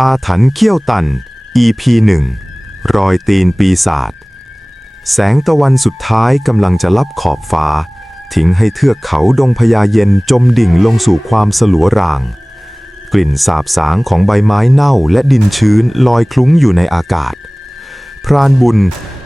อาถรรพ์เขี้ยวตัน EP 1รอยตีนปีศาจ แสงตะวันสุดท้ายกำลังจะลับขอบฟ้า ทิ้งให้เทือกเขาดงพญาเย็นจมดิ่งลงสู่ความสลัวราง กลิ่นสาบสางของใบไม้เน่าและดินชื้นลอยคลุ้งอยู่ในอากาศ พรานบุญ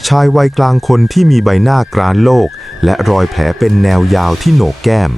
ชายวัยกลางคนที่มีใบหน้ากรานโลก และรอยแผลเป็นแนวยาวที่โหนกแก้ม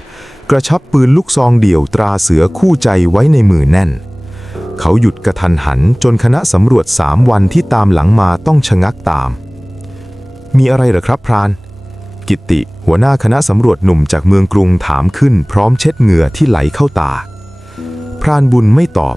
กระชับปืนลูกซองเดี่ยวตราเสือคู่ใจไว้ในมือแน่น เขาหยุดกระทันหันจนคณะสำรวจสามวันที่ตามหลังมาต้องชะงักตาม มีอะไรหรอครับพราน กิตติ หัวหน้าคณะสำรวจหนุ่มจากเมืองกรุงถามขึ้น พร้อมเช็ดเหงื่อที่ไหลเข้าตา พรานบุญไม่ตอบ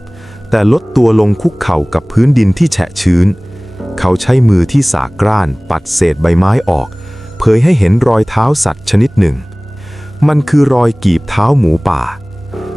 แต่ลดตัวลงคุกเข่ากับพื้นดินที่แฉะชื้น เขาใช้มือที่สากกร้าน ปัดเศษใบไม้ออก เผยให้เห็นรอยเท้าสัตว์ชนิดหนึ่ง มันคือรอยกีบเท้าหมูป่า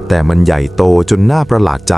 แต่มันใหญ่โตจนน่าประหลาดใจ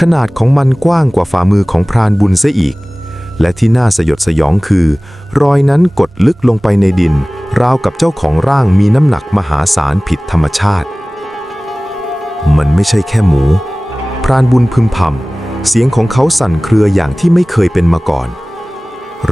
ขนาดของมันกว้างกว่าฝ่ามือของพรานบุญเสียอีก และที่น่าสยดสยองคือ รอยนั้นกดลึกลงไปในดิน ราวกับเจ้าของร่างมีน้ำหนักมหาศาลผิดธรรมชาติ มันไม่ใช่แค่หมู พรานบุญพึมพำเสียงของเขาสั่นเครืออย่างที่ไม่เคยเป็นมาก่อน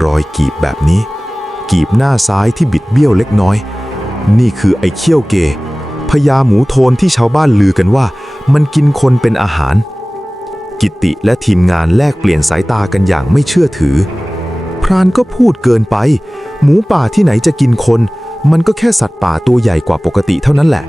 รอยกีบแบบนี้ กีบหน้าซ้ายที่บิดเบี้ยวเล็กน้อย นี่คือไอ้เขี้ยวเกพญาหมูโทนที่ชาวบ้านลือกันว่า มันกินคนเป็นอาหาร กิติและทีมงานแลกเปลี่ยนสายตากันอย่างไม่เชื่อถือ พรานก็พูดเกินไป หมูป่าที่ไหนจะกินคน มันก็แค่สัตว์ป่าตัวใหญ่กว่าปกติเท่านั้นแหละ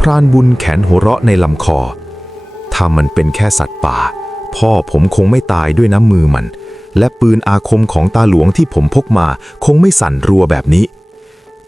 พรานบุญแขนหัวเราะในลำคอ ถ้ามันเป็นแค่สัตว์ป่า พ่อผมคงไม่ตายด้วยน้ำมือมัน และปืนอาคมของตาหลวงที่ผมพกมาคงไม่สั่นรัวแบบนี้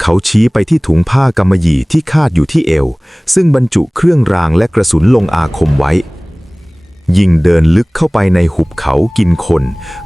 เขาชี้ไปที่ถุงผ้ากำมะหยี่ที่คาดอยู่ที่เอว ซึ่งบรรจุเครื่องรางและกระสุนลงอาคมไว้ ยิ่งเดินลึกเข้าไปในหุบเขากินคน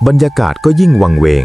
บรรยากาศก็ยิ่งวังเวง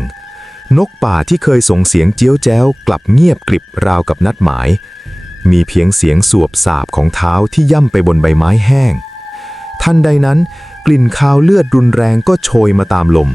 นกป่าที่เคยส่งเสียงเจียวแจ้ว กลับเงียบกริบราวกับนัดหมาย มีเพียงเสียงสวบสาบของเท้าที่ย่ำไปบนใบไม้แห้ง ทันใดนั้นกลิ่นคาวเลือดรุนแรงก็โชยมาตามลม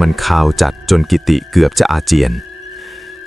มันคาวจัดจนกิติเกือบจะอาเจียน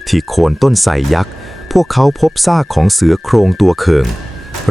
ที่โคนต้นไทรยักษ์ พวกเขาพบซากของเสือโครงตัวเคิง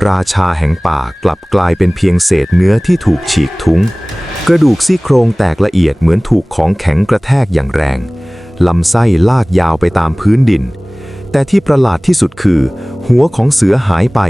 ราชาแห่งป่ากลับกลายเป็นเพียงเศษเนื้อที่ถูกฉีกทุ้ง กระดูกซี่โครงแตกละเอียดเหมือนถูกของแข็งกระแทกอย่างแรง ลำไส้ลากยาวไปตามพื้นดิน แต่ที่ประหลาดที่สุดคือ หัวของเสือหายไป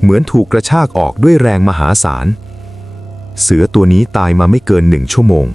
เหมือนถูกกระชากออกด้วยแรงมหาศาล เสือตัวนี้ตายมาไม่เกินหนึ่งชั่วโมง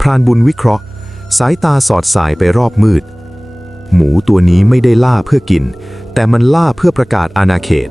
พรานบุญวิเคราะห์ สายตาสอดสายไปรอบมืด หมูตัวนี้ไม่ได้ล่าเพื่อกิน แต่มันล่าเพื่อประกาศอาณาเขต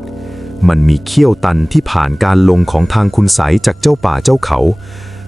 มันมีเขี้ยวตันที่ผ่านการลงของทางคุณไสยจากเจ้าป่าเจ้าเขา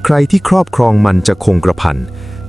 ใครที่ครอบครองมันจะคงกระพัน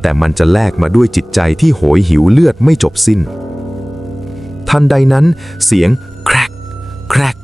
แต่มันจะแลกมาด้วยจิตใจที่โหยหิวเลือดไม่จบสิ้น ทันใดนั้น เสียงแครกแครก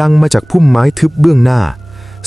ดังมาจากพุ่มไม้ทึบเบื้องหน้า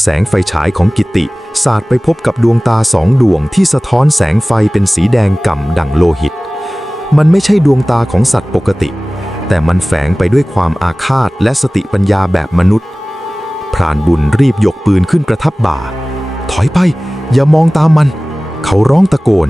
แสงไฟฉายของกิติสาดไปพบกับดวงตาสองดวงที่สะท้อนแสงไฟเป็นสีแดงก่ำดั่งโลหิต มันไม่ใช่ดวงตาของสัตว์ปกติ แต่มันแฝงไปด้วยความอาฆาตและสติปัญญาแบบมนุษย์ พรานบุญรีบยกปืนขึ้นประทับบ่า ถอยไป อย่ามองตามมัน เขาร้องตะโกน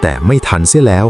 แต่ไม่ทันเสียแล้ว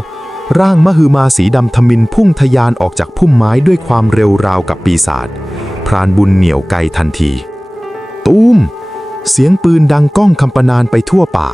ร่างมหึมาสีดำทมินพุ่งทะยานออกจากพุ่มไม้ด้วยความเร็วราวกับปีศาจพรานบุญเหนี่ยวไกลทันที ตูม เสียงปืนดังก้องคำปนานไปทั่วป่า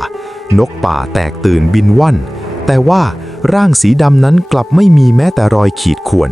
นกป่าแตกตื่นบินว่อนแต่ว่าร่างสีดำนั้นกลับไม่มีแม้แต่รอยขีดข่วน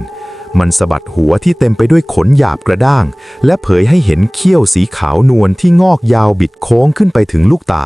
มันสะบัดหัวที่เต็มไปด้วยขนหยาบกระด้าง และเผยให้เห็นเขี้ยวสีขาวนวลที่งอกยาวบิดโค้งขึ้นไปถึงลูกตา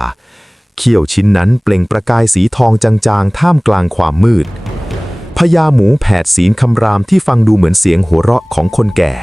เขี้ยวชิ้นนั้นเปล่งประกายสีทองจางๆ ท่ามกลางความมืดพญาหมูแผดศีลคำรามที่ฟังดูเหมือนเสียงหัวเราะของคนแก่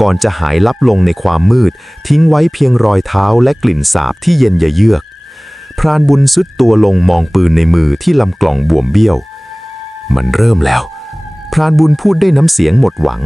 ก่อนจะหายลับลงในความมืด ทิ้งไว้เพียงรอยเท้าและกลิ่นสาบที่เย็นยะเยือก พรานบุญสุดตัวลงมองปืนในมือที่ลำกล่องบวมเบี้ยว มันเริ่มแล้ว รานบุญพูดได้น้ำเสียงหมดหวัง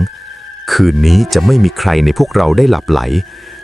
คืนนี้จะไม่มีใครในพวกเราได้หลับไหล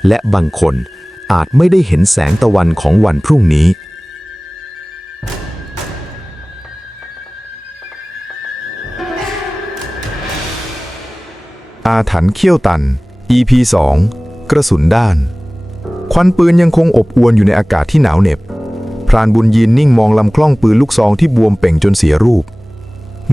และบางคนอาจไม่ได้เห็นแสงตะวันของวันพรุ่งนี้ อาถรรพ์เขี้ยวตัน EP 2 กระสุนด้าน ควันปืนยังคงอบอวนอยู่ในอากาศที่หนาวเหน็บ พรานบุญยืนนิ่งมองลำกล้องปืนลูกซองที่บวมเป่งจนเสียรูป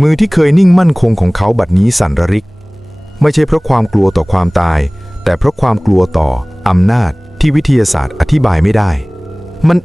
มือที่เคยนิ่งมั่นคงของเขาบัดนี้สั่นระริก ไม่ใช่เพราะความกลัวต่อความตาย แต่เพราะความกลัวต่ออำนาจที่วิทยาศาสตร์อธิบายไม่ได้ มัน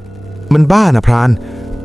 มันบ้านะพราน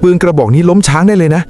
ปืนกระบอกนี้ล้มช้างได้เลยนะ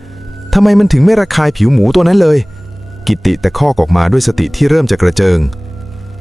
ทำไมมันถึงไม่ระคายผิวหมูตัวนั้นเลย กิติแต่ข้อกออกมาด้วยสติที่เริ่มจะกระเจิง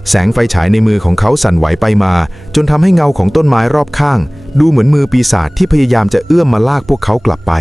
แสงไฟฉายในมือของเขาสั่นไหวไปมา จนทำให้เงาของต้นไม้รอบข้าง ดูเหมือนมือปีศาจที่พยายามจะเอื้อมมาลากพวกเขากลับไป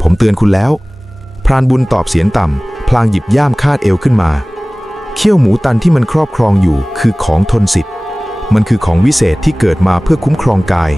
ผมเตือนคุณแล้ว พรานบุญตอบเสียงต่ำ พลางหยิบย่ามคาดเอวขึ้นมา เขี้ยวหมูตันที่มันครอบครองอยู่คือของทนสิทธิ์ มันคือของวิเศษที่เกิดมาเพื่อคุ้มครองกาย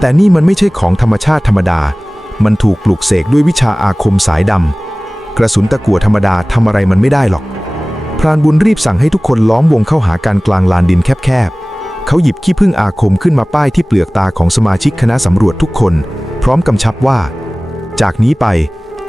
แต่นี่มันไม่ใช่ของธรรมชาติธรรมดา มันถูกปลุกเสกด้วยวิชาอาคมสายดำ กระสุนตะกั่วธรรมดาทำอะไรมันไม่ได้หรอก พรานบุญรีบสั่งให้ทุกคนล้อมวงเข้าหาการกลางลานดินแคบๆ เขาหยิบขี้ผึ้งอาคมขึ้นมาป้ายที่เปลือกตาของสมาชิกคณะสำรวจทุกคน พร้อมกำชับว่า จากนี้ไป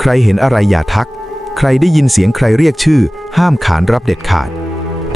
ใครเห็นอะไรอย่าทัก ใครได้ยินเสียงใครเรียกชื่อ ห้ามขานรับเด็ดขาด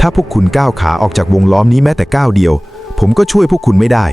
ถ้าพวกคุณก้าวขาออกจากวงล้อมนี้แม้แต่ก้าวเดียว ผมก็ช่วยพวกคุณไม่ได้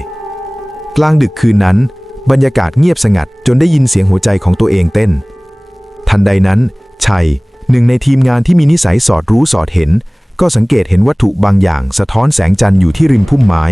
กลางดึกคืนนั้น บรรยากาศเงียบสงัดจนได้ยินเสียงหัวใจของตัวเองเต้น ทันใดนั้น ชัย หนึ่งในทีมงานที่มีนิสัยสอดรู้สอดเห็น ก็สังเกตเห็นวัตถุบางอย่างสะท้อนแสงจันทร์อยู่ที่ริมพุ่มไม้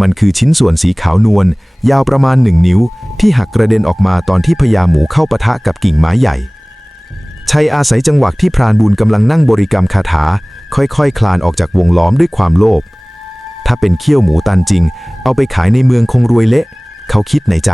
มันคือชิ้นส่วนสีขาวนวลยาวประมาณหนึ่งนิ้ว ที่หักกระเด็นออกมาตอนที่พญาหมูเข้าปะทะกับกิ่งไม้ใหญ่ชัยอาศัยจังหวะที่พรานบุญกำลังนั่งบริกรรมคาถา ค่อยๆคลานออกจากวงล้อมด้วยความโลภถ้าเป็นเขี้ยวหมูตันจริง เอาไปขายในเมืองคงรวยเละ เขาคิดในใจ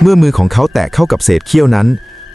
เมื่อมือของเขาแตะเข้ากับเศษเขี้ยวนั้น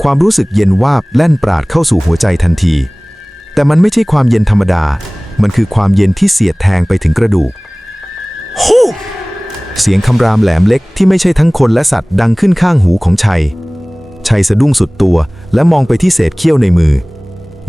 ความรู้สึกเย็นวาบแล่นปราดเข้าสู่หัวใจทันที แต่มันไม่ใช่ความเย็นธรรมดา มันคือความเย็นที่เสียดแทงไปถึงกระดูก ฮู้เสียงคำรามแหลมเล็กที่ไม่ใช่ทั้งคนและสัตว์ดังขึ้นข้างหูของชัย ชัยสะดุ้งสุดตัวและมองไปที่เศษเขี้ยวในมือ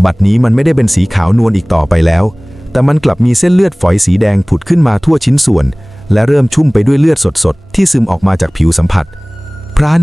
บัดนี้มันไม่ได้เป็นสีขาวนวลอีกต่อไปแล้ว แต่มันกลับมีเส้นเลือดฝอยสีแดงผุดขึ้นมาทั่วชิ้นส่วน และเริ่มชุ่มไปด้วยเลือดสดๆ ที่ซึมออกมาจากผิวสัมผัส พราน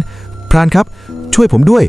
พรานครับ ช่วยผมด้วย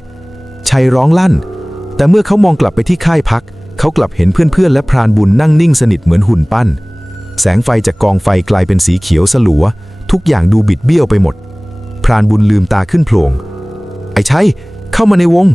ชัยร้องลั่น แต่เมื่อเขามองกลับไปที่ค่ายพัก เขากลับเห็นเพื่อนๆและพรานบุญนั่งนิ่งสนิทเหมือนหุ่นปั้น แสงไฟจากกองไฟกลายเป็นสีเขียวสลัว ทุกอย่างดูบิดเบี้ยวไปหมด พรานบุญลืมตาขึ้นโผลงไอ้ชัยเข้ามาในวง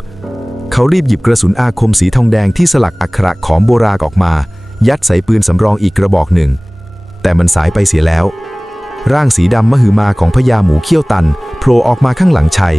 เขารีบหยิบกระสุนอาคมสีทองแดงที่สลักอักขระของโบราณออกมา ยัดใส่ปืนสำรองอีกกระบอกหนึ่ง แต่มันสายไปเสียแล้ว ร่างสีดำมหึมาของพญาหมูเขี้ยวตันโผล่ออกมาข้างหลังชัย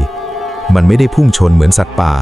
มันไม่ได้พุ่งชนเหมือนสัตว์ป่า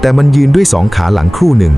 แต่มันยืนด้วยสองขาหลังครู่หนึ่ง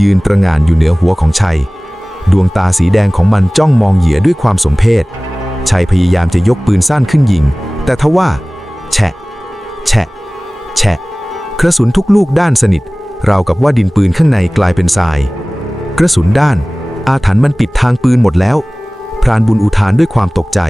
ยืนประงานอยู่เหนือหัวของชัย ดวงตาสีแดงของมันจ้องมองเหยื่อด้วยความสมเพชชัยพยายามจะยกปืนสั้นขึ้นยิง แต่ทว่า แฉะ แฉะ แฉะ กระสุนทุกลูกด้านสนิท ราวกับว่าดินปืนข้างในกลายเป็นทราย กระสุนด้าน อาถรรพ์มันปิดทางปืนหมดแล้ว พรานบุญอุทานด้วยความตกใจ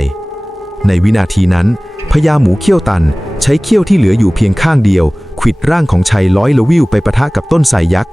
ในวินาทีนั้นพญาหมูเขี้ยวตัน ใช้เขี้ยวที่เหลืออยู่เพียงข้างเดียวขวิดร่างของชัยร้อยละวิวไปปะทะกับต้นไทรยักษ์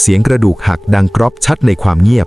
เสียงกระดูกหักดังกรอบชัดในความเงียบ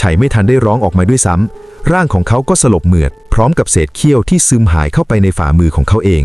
ชัยไม่ทันได้ร้องออกมาด้วยซ้ำ ร่างของเขาก็สลบเหมือด พร้อมกับเศษเขี้ยวที่ซึมหายเข้าไปในฝ่ามือของเขาเอง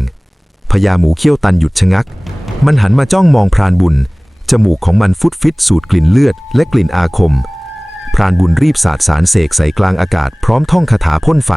พญาหมูเขี้ยวตันหยุดชะงัก มันหันมาจ้องมองพรานบุญ จมูกของมันฟุดฟิตสูดกลิ่นเลือด และกลิ่นอาคม พรานบุญรีบสาดสารเสกใส่กลางอากาศพร้อมท่องคาถาพ่นไฟ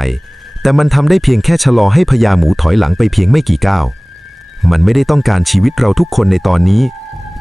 แต่มันทำได้เพียงแค่ชะลอให้พญาหมูถอยหลังไปเพียงไม่กี่ก้าว มันไม่ได้ต้องการชีวิตเราทุกคนในตอนนี้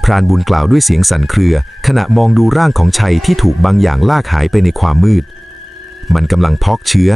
พรานบุญกล่าวด้วยเสียงสั่นเครือ ขณะมองดูร่างของชัยที่ถูกบางอย่างลากหายไปในความมืด มันกำลังพอกเชื้อ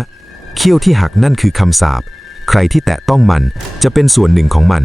เขี้ยวที่หักนั่นคือคำสาป ใครที่แตะต้องมันจะเป็นส่วนหนึ่งของมัน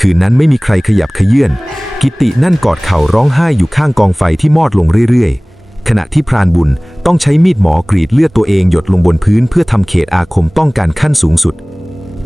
คืนนั้นไม่มีใครขยับขยื่น กิตินั่นกอดเข่าร้องไห้อยู่ข้างกองไฟที่มอดลงเรื่อยๆ ขณะที่พรานบุญต้องใช้มีดหมอกรีดเลือดตัวเองหยดลงบนพื้น เพื่อทำเขตอาคมป้องกันขั้นสูงสุด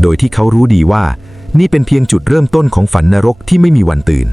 โดยที่เขารู้ดีว่า นี่เป็นเพียงจุดเริ่มต้นของฝันนรกที่ไม่มีวันตื่น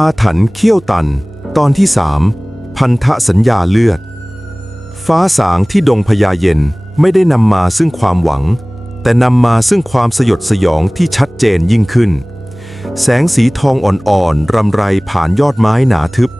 อาถรรพ์เขี้ยวตัน ตอนที่สามพันธสัญญาเลือด ฟ้าสางที่ดงพญาเย็นไม่ได้นำมาซึ่งความหวัง แต่นำมาซึ่งความสยดสยองที่ชัดเจนยิ่งขึ้น แสงสีทองอ่อนๆรำไรผ่านยอดไม้หนาทึบ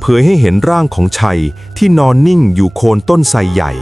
เผยให้เห็นร่างของชัยที่นอนนิ่งอยู่โคนต้นไทรใหญ่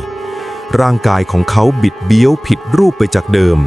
ร่างกายของเขาบิดเบี้ยวผิดรูปไปจากเดิม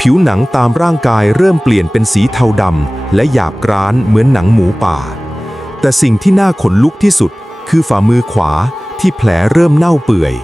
ผิวหนังตามร่างกายเริ่มเปลี่ยนเป็นสีเทาดำและหยาบกร้านเหมือนหนังหมูป่า แต่สิ่งที่น่าขนลุกที่สุด คือฝ่ามือขวาที่แผลเริ่มเน่าเปื่อย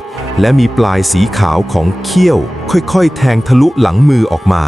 และมีปลายสีขาวของเขี้ยว ค่อยๆ แทงทะลุหลังมือออกมา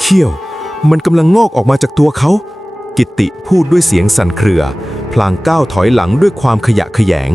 เขี้ยว มันกำลังงอกออกมาจากตัวเขา กิตติพูดด้วยเสียงสั่นเครือ พลางก้าวถอยหลังด้วยความขยะแขยง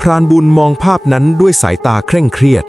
พรานบุญมองภาพนั้นด้วยสายตาเคร่งเครียด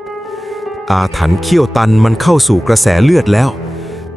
อาถรรพ์เขี้ยวตันมันเข้าสู่กระแสเลือดแล้ว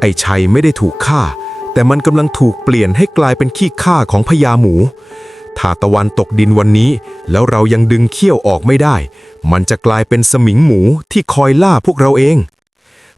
ไอ้ชัยไม่ได้ถูกฆ่า แต่มันกำลังถูกเปลี่ยนให้กลายเป็นขี้ข้าของพญาหมู ถ้าตะวันตกดินวันนี้ แล้วเรายังดึงเขี้ยวออกไม่ได้ มันจะกลายเป็นสมิงหมูที่คอยล่าพวกเราเอง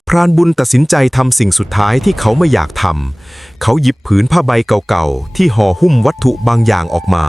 พรานบุญตัดสินใจทำสิ่งสุดท้ายที่เขาไม่อยากทำ เขาหยิบผืนผ้าใบเก่าๆ ที่ห่อหุ้มวัตถุบางอย่างออกมา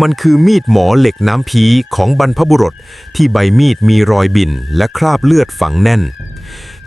มันคือมีดหมอเหล็กน้ำพีของบรรพบุรุษ ที่ใบมีดมีรอยบินและคราบเลือดฝังแน่น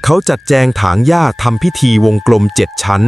เขาจัดแจงถางหญ้าทำพิธีวงกลมเจ็ดชั้น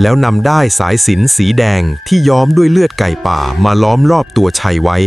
แล้วนำได้สายสินสีแดงที่ย้อมด้วยเลือดไก่ป่ามาล้อมรอบตัวชัยไว้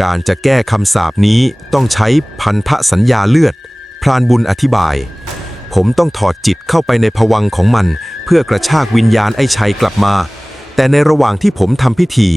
การจะแก้คำสาปนี้ต้องใช้พันธสัญญาเลือด พรานบุญอธิบาย ผมต้องถอดจิตเข้าไปในภวังของมัน เพื่อกระชากวิญญาณไอ้ชัยกลับมา แต่ในระหว่างที่ผมทำพิธี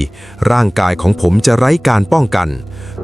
ร่างกายของผมจะไร้การป้องกัน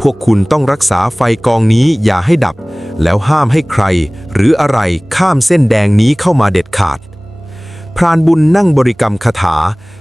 พวกคุณต้องรักษาไฟกองนี้อย่าให้ดับ แล้วห้ามให้ใคร หรืออะไรข้ามเส้นแดงนี้เข้ามาเด็ดขาด พรานบุญนั่งบริกรรมคาถา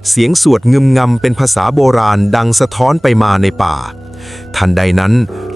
เสียงสวดงึมงำเป็นภาษาโบราณดังสะท้อนไปมาในป่า ทันใดนั้น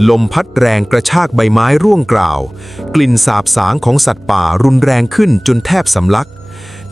ลมพัดแรงกระชากใบไม้ร่วงกล่าว กลิ่นสาบสางของสัตว์ป่ารุนแรงขึ้นจนแทบสำลัก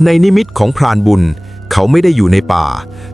ในนิมิตของพรานบุญ เขาไม่ได้อยู่ในป่า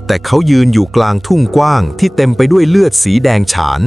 แต่เขายืนอยู่กลางทุ่งกว้างที่เต็มไปด้วยเลือดสีแดงฉาน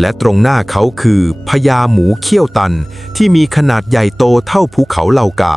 และตรงหน้าเขาคือพญาหมูเขี้ยวตันที่มีขนาดใหญ่โตเท่าภูเขาเหล่ากา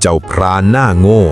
เจ้าพรานหน้าโง่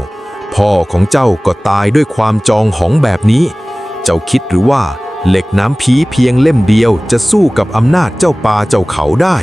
พ่อของเจ้าก็ตายด้วยความจองหองแบบนี้ เจ้าคิดหรือว่าเหล็กน้ำผีเพียงเล่มเดียวจะสู้กับอำนาจเจ้าป่าเจ้าเขาได้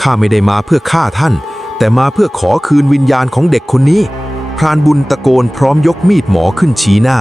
ข้าไม่ได้มาเพื่อฆ่าท่าน แต่มาเพื่อขอคืนวิญญาณของเด็กคนนี้ รานบุญตะโกนพร้อมยกมีดหมอขึ้นชี้หน้า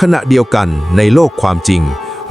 ขณะเดียวกันในโลกความจริง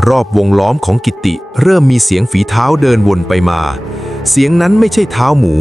รอบวงล้อมของกิตติ เริ่มมีเสียงฝีเท้าเดินวนไปมา เสียงนั้นไม่ใช่เท้าหมู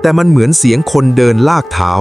แต่มันเหมือนเสียงคนเดินลากเท้า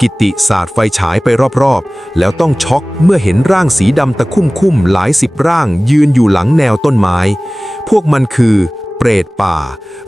กิตติสาดไฟฉายไปรอบๆ แล้วต้องช็อกเมื่อเห็นร่างสีดำตะคุ่มคุ่มๆหลายสิบร่าง ยืนอยู่หลังแนวต้นไม้ พวกมันคือเปรตป่า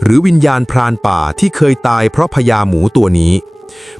หรือวิญญาณพรานป่าที่เคยตายเพราะพญาหมูตัวนี้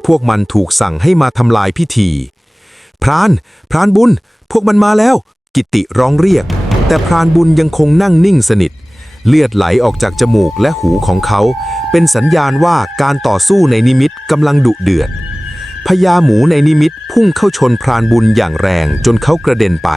พวกมันถูกสั่งให้มาทำลายพิธี พราน พรานบุญ พวกมันมาแล้ว กิติร้องเรียก แต่พรานบุญยังคงนั่งนิ่งสนิท เลือดไหลออกจากจมูกและหูของเขา เป็นสัญญาณว่าการต่อสู้ในนิมิตกำลังดุเดือดพญาหมูในนิมิตพุ่งเข้าชนพรานบุญอย่างแรงจนเขากระเด็นไป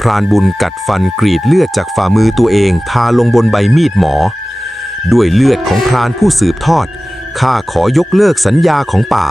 พรานบุญกัดฟันกรีดเลือดจากฝ่ามือตัวเองทาลงบนใบมีดหมอ ด้วยเลือดของพรานผู้สืบทอด ข้าขอยกเลิกสัญญาของป่า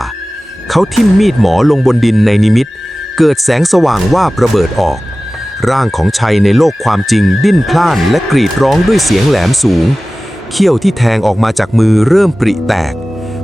เขาทิ่มมีดหมอลงบนดินในนิมิต เกิดแสงสว่างว่าระเบิดออก ร่างของชัยในโลกความจริงดิ้นพล่านและกรีดร้องด้วยเสียงแหลมสูง เขี้ยวที่แทงออกมาจากมือเริ่มปริแตก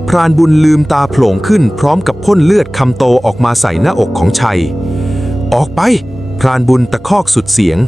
พรานบุญลืมตาโผล่ขึ้นพร้อมกับพ่นเลือดคำโตออกมาใส่หน้าอกของชัย ออกไป พรานบุญตะคอกสุดเสียง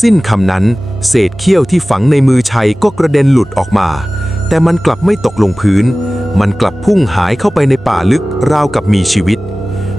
สิ้นคำนั้น เศษเขี้ยวที่ฝังในมือชัยก็กระเด็นหลุดออกมา แต่มันกลับไม่ตกลงพื้น มันกลับพุ่งหายเข้าไปในป่าลึกราวกับมีชีวิต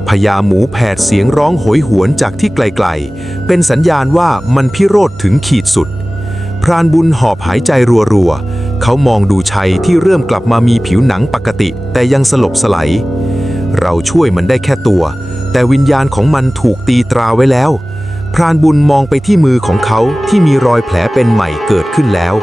พญาหมูแผดเสียงร้องโหยหวนจากที่ไกลๆ เป็นสัญญาณว่ามันพิโรธถึงขีดสุด พรานบุญหอบหายใจรัวๆ เขามองดูชัยที่เริ่มกลับมามีผิวหนังปกติ แต่ยังสลบสไลด์เราช่วยมันได้แค่ตัว แต่วิญญาณของมันถูกตีตราไว้แล้ว พรานบุญมองไปที่มือของเขาที่มีรอยแผลเป็นใหม่เกิดขึ้นแล้ว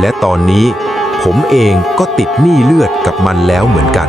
และตอนนี้ ผมเองก็ติดหนี้เลือดกับมันแล้วเหมือนกัน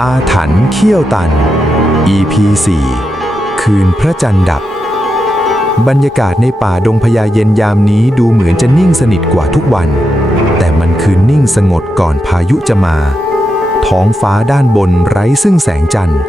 อาถรรพ์เขี้ยวตัน EP 4คืนพระจันทร์ดับ บรรยากาศในป่าดงพญาเย็นยามนี้ดูเหมือนจะนิ่งสนิทกว่าทุกวัน แต่มันคือนิ่งสงบก่อนพายุจะมา ท้องฟ้าด้านบนไร้ซึ่งแสงจันทร์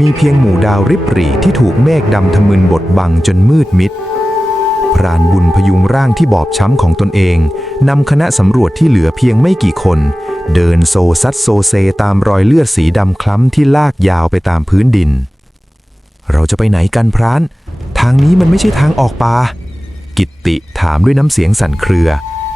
มีเพียงหมู่ดาวริบหรี่ที่ถูกเมฆดำทะมึนบดบังจนมืดมิด พรานบุญพยุงร่างที่บอบช้ำของตนเองนำคณะสำรวจที่เหลือเพียงไม่กี่คน เดินโซซัดโซเซตามรอยเลือดสีดำคล้ำที่ลากยาวไปตามพื้นดิน เราจะไปไหนกันพราน ทางนี้มันไม่ใช่ทางออกป่ากิตติถามด้วยน้ำเสียงสั่นเครือ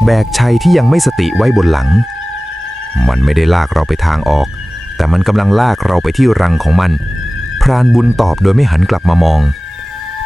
แบกชัยที่ยังไม่สติไว้บนหลัง มันไม่ได้ลากเราไปทางออก แต่มันกำลังลากเราไปที่รังของมัน รานบุญตอบโดยไม่หันกลับมามอง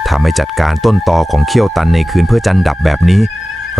ถ้าไม่จัดการต้นตอของเขี้ยวตันในคืนเพื่อจันดับแบบนี้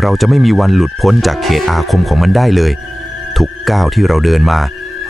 เราจะไม่มีวันหลุดพ้นจากเขตอาคมของมันได้เลยทุกทุกก้าวที่เราเดินมา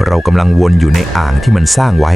เรากำลังวนอยู่ในอ่างที่มันสร้างไว้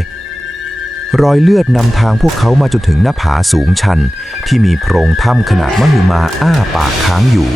รอยเลือดนำทางพวกเขามาจนถึงหน้าผาสูงชัน ที่มีโพรงถ้ำขนาดมหึมาอ้าปากค้างอยู่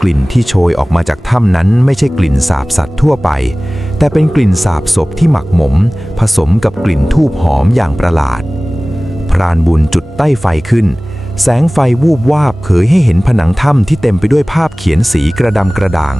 กลิ่นที่โชยออกมาจากถ้ำนั้นไม่ใช่กลิ่นสาบสัตว์ทั่วไป แต่เป็นกลิ่นสาบศพที่หมักหมม ผสมกับกลิ่นทูบหอมอย่างประหลาด พรานบุญจุดใต้ไฟขึ้น แสงไฟวูบวาบเผยให้เห็นผนังถ้ำที่เต็มไปด้วยภาพเขียนสีกระดำกระด่าง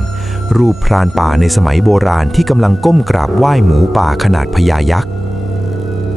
รูปพรานป่าในสมัยโบราณที่กำลังก้มกราบไหว้หมูป่าขนาดพญายักษ์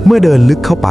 เมื่อเดินลึกเข้าไป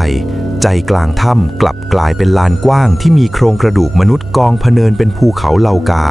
ใจกลางถ้ำกลับกลายเป็นลานกว้างที่มีโครงกระดูกมนุษย์กองพเนินเป็นภูเขาเหลากา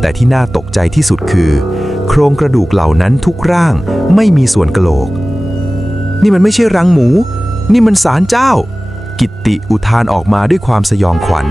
แต่ที่น่าตกใจที่สุดคือ โครงกระดูกเหล่านั้นทุกร่างไม่มีส่วนกระโหลก นี่มันไม่ใช่รังหมู นี่มันศาลเจ้า กิตติอุทานออกมาด้วยความสยองขวัญ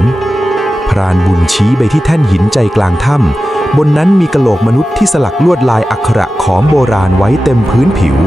พรานบุญชี้ไปที่แท่นหินใจกลางถ้ำบนนั้นมีกระโหลกมนุษย์ที่สลักลวดลายอักขระขอมโบราณไว้เต็มพื้นผิว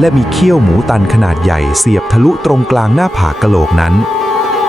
และมีเขี้ยวหมูตันขนาดใหญ่เสียบทะลุตรงกลางหน้าผากกะโหลกนั้น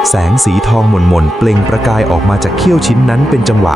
แสงสีทองหม่นๆ เปล่งประกายออกมาจากเขี้ยวชิ้นนั้นเป็นจังหวะ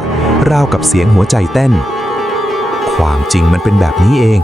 ราวกับเสียงหัวใจเต้น ความจริงมันเป็นแบบนี้เอง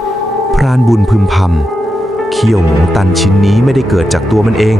พรานบุญพึมพำเขี้ยวหมูตันชิ้นนี้ไม่ได้เกิดจากตัวมันเอง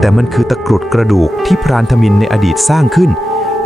แต่มันคือตะกรุดกระดูกที่พรานธมินในอดีตสร้างขึ้น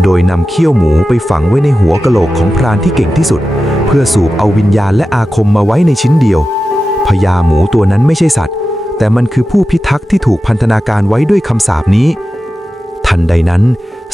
โดยนำเขี้ยวหมูไปฝังไว้ในหัวกะโหลกของพรานที่เก่งที่สุด เพื่อสูบเอาวิญญาณและอาคมมาไว้ในชิ้นเดียวพญาหมูตัวนั้นไม่ใช่สัตว์ แต่มันคือผู้พิทักษ์ที่ถูกพันธนาการไว้ด้วยคำสาปนี้ ทันใดนั้น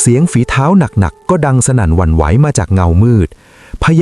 เสียงฝีเท้าหนักๆก็ดังสนั่นหวั่นไหวมาจากเงามืด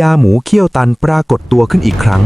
ญาหมูเขี้ยวตันปรากฏตัวขึ้นอีกครั้ง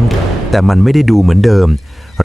แต่มันไม่ได้ดูเหมือนเดิม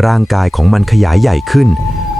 ร่างกายของมันขยายใหญ่ขึ้น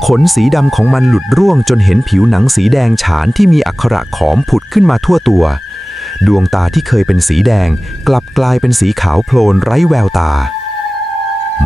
ขนสีดำของมันหลุดร่วงจนเห็นผิวหนังสีแดงฉานที่มีอักขระขอมผุดขึ้นมาทั่วตัว ดวงตาที่เคยเป็นสีแดง กลับกลายเป็นสีขาวโพลนไร้แววตา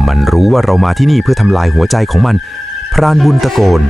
มันรู้ว่าเรามาที่นี่เพื่อทำลายหัวใจของมัน พรานบุญตะโกน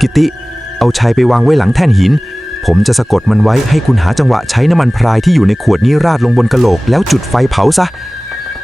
กิติ เอาชัยไปวางไว้หลังแท่นหิน ผมจะสะกดมันไว้ให้คุณหาจังหวะใช้น้ำมันพรายที่อยู่ในขวดนี้ราดลงบนกระโหลกแล้วจุดไฟเผาซะ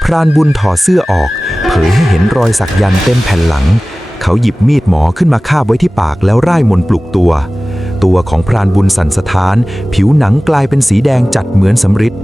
พรานบุญถอดเสื้อออก เผยให้เห็นรอยสักยันเต็มแผ่นหลัง เขาหยิบมีดหมอขึ้นมาคาบไว้ที่ปากแล้วร่ายมนต์ปลุกตัว ตัวของพรานบุญสั่นสะท้าน ผิวหนังกลายเป็นสีแดงจัดเหมือนสำริด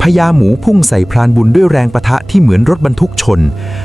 พญาหมูพุ่งใส่พรานบุญด้วยแรงประทะที่เหมือนรถบรรทุกชน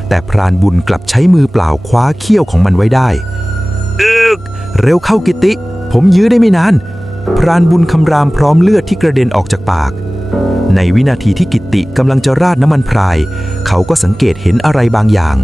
แต่พรานบุญกลับใช้มือเปล่าคว้าเขี้ยวของมันไว้ได้อึกเร็วเข้ากิติ ผมยื้อได้ไม่นาน พรานบุญคำรามพร้อมเลือดที่กระเด็นออกจากปาก ในวินาทีที่กิติกำลังจะราดน้ำมันพราย เขาก็สังเกตเห็นอะไรบางอย่าง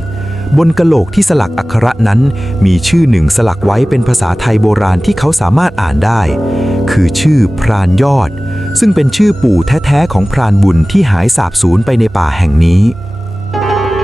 บนกระโหลกที่สลักอักขระนั้น มีชื่อหนึ่งสลักไว้เป็นภาษาไทยโบราณที่เขาสามารถอ่านได้ คือชื่อพรานยอด ซึ่งเป็นชื่อปู่แท้ๆของพรานบุญที่หายสาบสูญไปในป่าแห่งนี้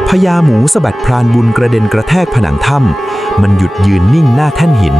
พญาหมูสะบัดพรานบุญกระเด็นกระแทกผนังถ้ำมันหยุดยืนนิ่งหน้าแท่นหิน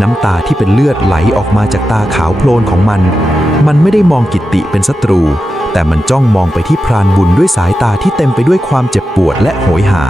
น้ำตาที่เป็นเลือดไหลออกมาจากตาขาวโพลนของมัน มันไม่ได้มองกิตติเป็นศัตรู แต่มันจ้องมองไปที่พรานบุญด้วยสายตาที่เต็มไปด้วยความเจ็บปวดและโหยหา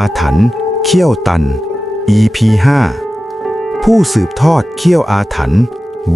อาถรรพ์เขี้ยวตัน EP 5ผู้สืบทอดเขี้ยวอาถรรพ์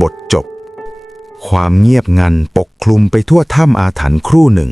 บทจบ ความเงียบงันปกคลุมไปทั่วถ้ำอาถรรพ์ครู่หนึ่ง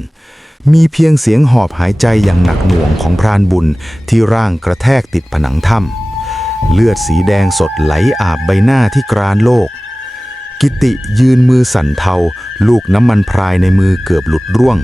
มีเพียงเสียงหอบหายใจอย่างหนักหน่วงของพรานบุญที่ร่างกระแทกติดผนังถ้ำเลือดสีแดงสดไหลอาบใบหน้าที่กรานโลก กิติยืนมือสั่นเทา ลูกน้ำมันพรายในมือเกือบหลุดร่วง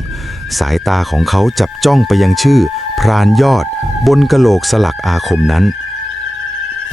สายตาของเขาจับจ้องไปยังชื่อ พรานยอด บนกะโหลกสลักอาคมนั้น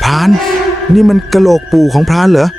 พราน นี่มันกะโหลกปู่ของพรานเหรอ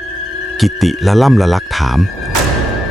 กิติละล่ำละลักถาม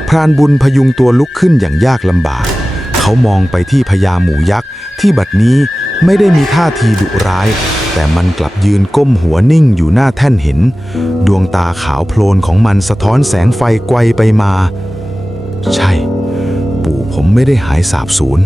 พรานบุญพยุงตัวลุกขึ้นอย่างยากลำบาก เขามองไปที่พญาหมูยักษ์ที่บัดนี้ไม่ได้มีท่าทีดุร้าย แต่มันกลับยืนก้มหัวนิ่งอยู่หน้าแท่นหิน ดวงตาขาวโพลนของมันสะท้อนแสงไฟไกวไปมา ใช่ ปู่ผมไม่ได้หายสาบสูญ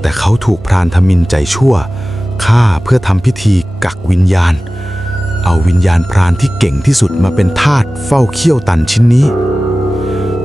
แต่เขาถูกพรานทมินใจชั่วฆ่าเพื่อทำพิธีกักวิญญาณ เอาวิญญาณพรานที่เก่งที่สุดมาเป็นทาสเฝ้าเขี้ยวตันชิ้นนี้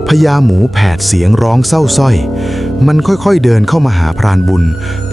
พญาหมูแผดเสียงร้องเศร้าส้อย มันค่อยๆเดินเข้ามาหาพรานบุญ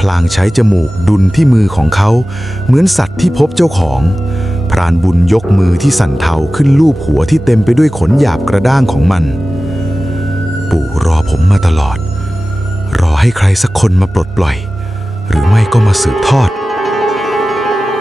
พลางใช้จมูกดุลที่มือของเขา เหมือนสัตว์ที่พบเจ้าของ พรานบุญยกมือที่สั่นเทาขึ้นลูบหัวที่เต็มไปด้วยขนหยาบกระด้างของมัน ปู่รอผมมาตลอด รอให้ใครสักคนมาปลดปล่อย หรือไม่ก็มาสืบทอด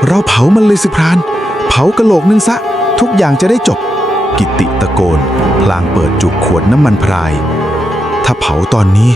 เราเผามันเลยสิพราน เผากระโหลกนึงซะ ทุกอย่างจะได้จบ กิติตะโกน พลางเปิดจุกขวดน้ำมันพราย ถ้าเผาตอนนี้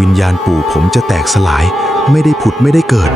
วิญญาณปู่ผมจะแตกสลาย ไม่ได้ผุดไม่ได้เกิด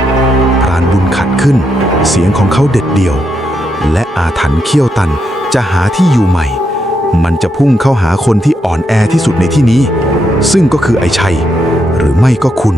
พรานบุญขัดขึ้น เสียงของเขาเด็ดเดี่ยว และอาถรรพ์เขี้ยวตันจะหาที่อยู่ใหม่ มันจะพุ่งเข้าหาคนที่อ่อนแอที่สุดในที่นี้ ซึ่งก็คือไอ้ชัย หรือไม่ก็คุณ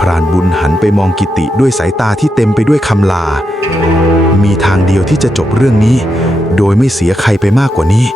พรานบุญหันไปมองกิติด้วยสายตาที่เต็มไปด้วยคำลา มีทางเดียวที่จะจบเรื่องนี้ โดยไม่เสียใครไปมากกว่านี้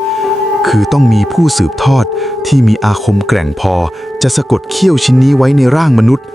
คือต้องมีผู้สืบทอดที่มีอาคมแกร่งพอ จะสะกดเขี้ยวชิ้นนี้ไว้ในร่างมนุษย์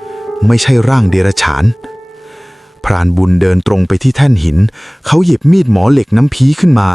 ไม่ใช่ร่างเดรัจฉาน พรานบุญเดินตรงไปที่แท่นหิน เขาหยิบมีดหมอเหล็กน้ำพีขึ้นมา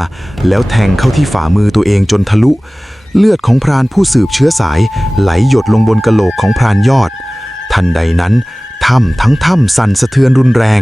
แล้วแทงเข้าที่ฝ่ามือตัวเองจนทะลุ เลือดของพรานผู้สืบเชื้อสาย ไหลหยดลงบนกะโหลกของพรานยอด ทันใดนั้นถ้ำทั้งถ้ำสั่นสะเทือนรุนแรง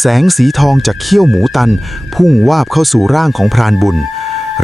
แสงสีทองจากเขี้ยวหมูตัน พุ่งวาบเข้าสู่ร่างของพรานบุญ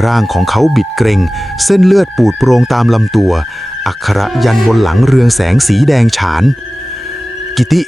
ร่างของเขาบิดเกรงเส้นเลือดปูดโปรงตามลำตัว อักขระยันบนหลังเรืองแสงสีแดงฉาน กิติ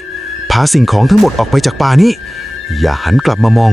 พาสิ่งของทั้งหมดออกไปจากป่านี้ อย่าหันกลับมามอง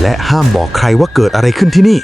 และห้ามบอกใครว่าเกิดอะไรขึ้นที่นี่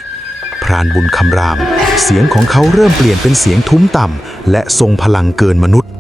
พรานบุญคำราม เสียงของเขาเริ่มเปลี่ยนเป็นเสียงทุ้มต่ำและทรงพลังเกินมนุษย์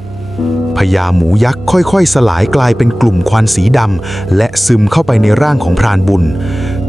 พญาหมูยักษ์ค่อยๆ สลายกลายเป็นกลุ่มควันสีดำและซึมเข้าไปในร่างของพรานบุญ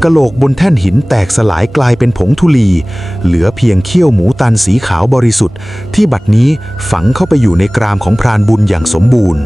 กะโหลกบนแท่นหินแตกสลายกลายเป็นผงธุลี เหลือเพียงเขี้ยวหมูตันสีขาวบริสุทธิ์ ที่บัดนี้ฝังเข้าไปอยู่ในกรามของพรานบุญอย่างสมบูรณ์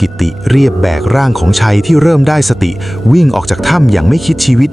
กิติเรียบแบกร่างของชัยที่เริ่มได้สติวิ่งออกจากถ้ำอย่างไม่คิดชีวิต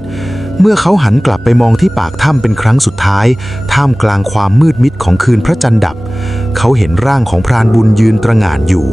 เมื่อเขาหันกลับไปมองที่ปากถ้ำเป็นครั้งสุดท้าย ท่ามกลางความมืดมิดของคืนพระจันทร์ดับ เขาเห็นร่างของพรานบุญยืนตระหง่านอยู่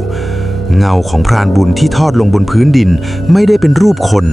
เงาของพรานบุญที่ทอดลงบนพื้นดินไม่ได้เป็นรูปคน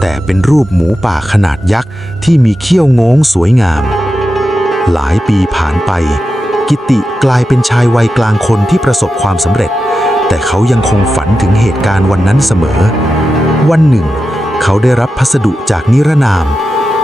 แต่เป็นรูปหมูป่าขนาดยักษ์ที่มีเขี้ยวงงสวยงาม หลายปีผ่านไป กิติกลายเป็นชายวัยกลางคนที่ประสบความสำเร็จ แต่เขายังคงฝันถึงเหตุการณ์วันนั้นเสมอ วันหนึ่ง เขาได้รับพัสดุจากนิรนาม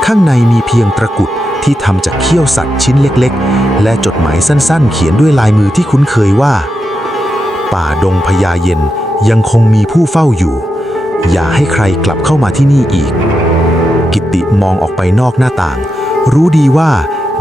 ข้างในมีเพียงตะกุดที่ทำจากเขี้ยวสัตว์ชิ้นเล็ก ๆ และจดหมายสั้น ๆ เขียนด้วยลายมือที่คุ้นเคยว่า ป่าดงพญาเย็นยังคงมีผู้เฝ้าอยู่ อย่าให้ใครกลับเข้ามาที่นี่อีก กิติมองออกไปนอกหน้าต่าง รู้ดีว่า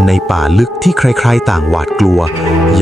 ในป่าลึกที่ใครๆต่างหวาดกลัว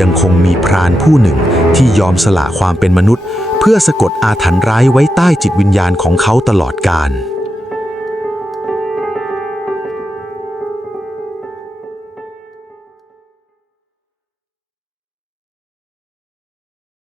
ยังคงมีพรานผู้หนึ่งที่ยอมสละความเป็นมนุษย์ เพื่อสะกดอาถรรพ์ร้ายไว้ใต้จิตวิญญาณของเขาตลอดกาล